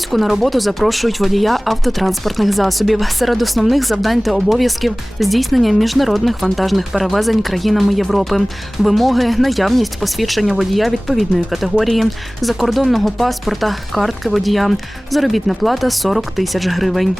Луцьку на роботу запрошують водія автотранспортних засобів. Серед основних завдань та обов'язків здійснення міжнародних вантажних перевезень країнами Європи, вимоги, наявність посвідчення водія відповідної категорії, закордонного паспорта, картки водія, заробітна плата 40 тисяч гривень.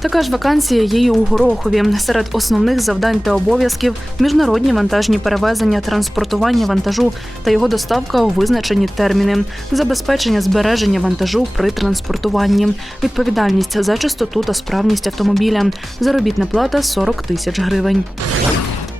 Така ж вакансія є і у Горохові. Серед основних завдань та обов'язків міжнародні вантажні перевезення, транспортування вантажу та його доставка у визначені терміни, забезпечення збереження вантажу при транспортуванні, відповідальність за чистоту та справність автомобіля, заробітна плата 40 тисяч гривень.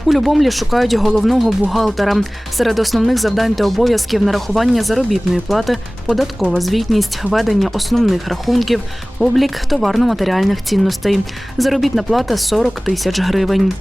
У Любомлі шукають головного бухгалтера. Серед основних завдань та обов'язків нарахування заробітної плати, податкова звітність, ведення основних рахунків, облік товарно-матеріальних цінностей. Заробітна плата 40 тисяч гривень.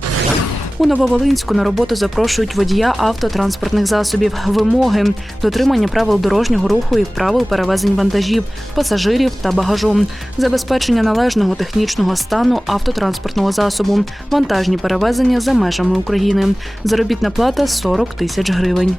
У Нововолинську на роботу запрошують водія автотранспортних засобів, вимоги, дотримання правил дорожнього руху і правил перевезень вантажів, пасажирів та багажу, забезпечення належного технічного стану автотранспортного засобу, вантажні перевезення за межами України. Заробітна плата 40 тисяч гривень.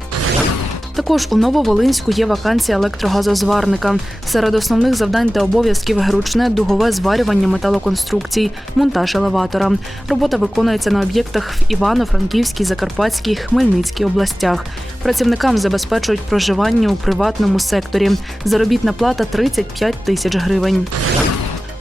Також у Нововолинську є вакансія електрогазозварника. Серед основних завдань та обов'язків ручне дугове зварювання металоконструкцій, монтаж елеватора. Робота виконується на об'єктах в Івано-Франківській, Закарпатській, Хмельницькій областях. Працівникам забезпечують проживання у приватному секторі. Заробітна плата 35 тисяч гривень.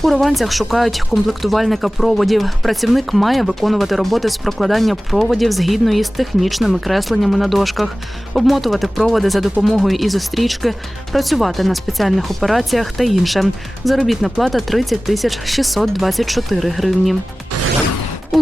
У Рованцях шукають комплектувальника проводів. Працівник має виконувати роботи з прокладання проводів згідно із технічними кресленнями на дошках, обмотувати проводи за допомогою ізострічки, працювати на спеціальних операціях та інше. Заробітна плата 30 тисяч 624 гривні.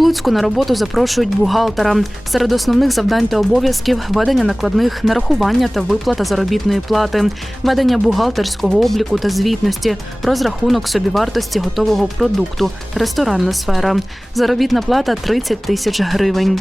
Луцьку на роботу запрошують бухгалтера. Серед основних завдань та обов'язків ведення накладних нарахування та виплата заробітної плати, ведення бухгалтерського обліку та звітності, розрахунок собівартості готового продукту, ресторанна сфера. Заробітна плата 30 тисяч гривень.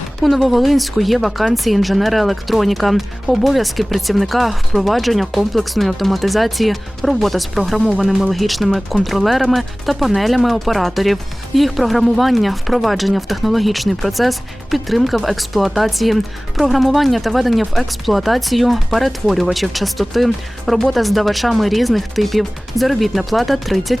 У Нововолинську є вакансії інженера-електроніка, обов'язки працівника, впровадження комплексної автоматизації, робота з програмованими логічними контролерами та панелями операторів, їх програмування, впровадження в технологічний процес, підтримка в експлуатації, програмування та ведення в експлуатацію перетворювачів частоти, робота з давачами різних типів, заробітна плата 30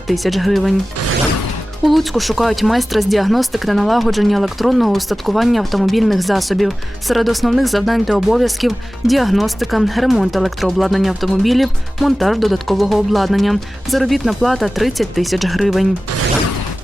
тисяч гривень. У Луцьку шукають майстра з діагностики та налагодження електронного устаткування автомобільних засобів. Серед основних завдань та обов'язків діагностика, ремонт електрообладнання автомобілів, монтаж додаткового обладнання. Заробітна плата 30 тисяч гривень.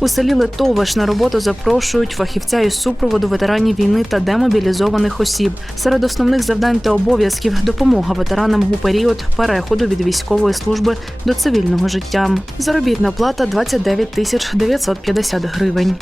У селі Литовиш на роботу запрошують фахівця із супроводу ветеранів війни та демобілізованих осіб. Серед основних завдань та обов'язків допомога ветеранам у період переходу від військової служби до цивільного життя. Заробітна плата 29 тисяч 950 гривень.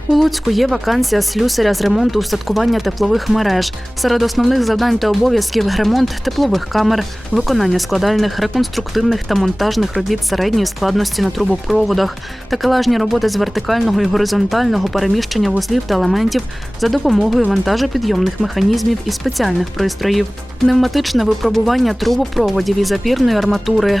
У Луцьку є вакансія слюсаря з ремонту устаткування теплових мереж. Серед основних завдань та обов'язків ремонт теплових камер, виконання складальних, реконструктивних та монтажних робіт середньої складності на трубопроводах, такелажні роботи з вертикального і горизонтального переміщення вузлів та елементів за допомогою вантажопідйомних механізмів і спеціальних пристроїв, пневматичне випробування трубопроводів і запірної арматури,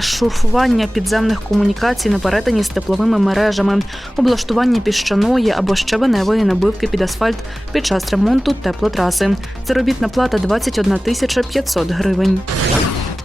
шурфування підземних комунікацій на перетині з тепловими мережами, облаштування піщаної або щебеневої набивки під асфальт під час ремонту теплотраси. Заробітна плата 21 тисяча 500 гривень.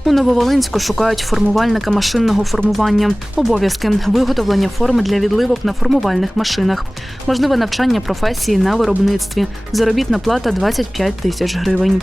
У Нововолинську шукають формувальника машинного формування, обов'язки виготовлення форми для відливок на формувальних машинах, можливе навчання професії на виробництві. Заробітна плата 25 тисяч гривень.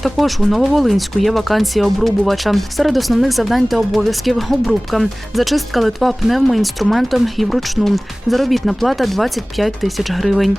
Також у Нововолинську є вакансія обрубувача. Серед основних завдань та обов'язків обрубка, зачистка литва пневмоінструментом і вручну. Заробітна плата 25 тисяч гривень.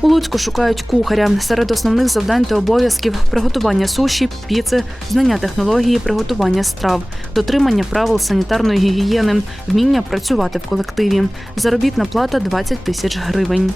У Луцьку шукають кухаря. Серед основних завдань та обов'язків приготування суші, піци, знання технології приготування страв, дотримання правил санітарної гігієни, вміння працювати в колективі. Заробітна плата 20 тисяч гривень.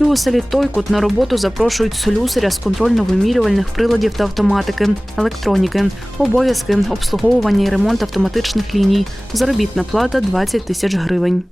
І у селі Тойкут на роботу запрошують слюсаря з контрольно-вимірювальних приладів та автоматики, електроніки, обов'язки, обслуговування і ремонт автоматичних ліній. Заробітна плата 20 тисяч гривень.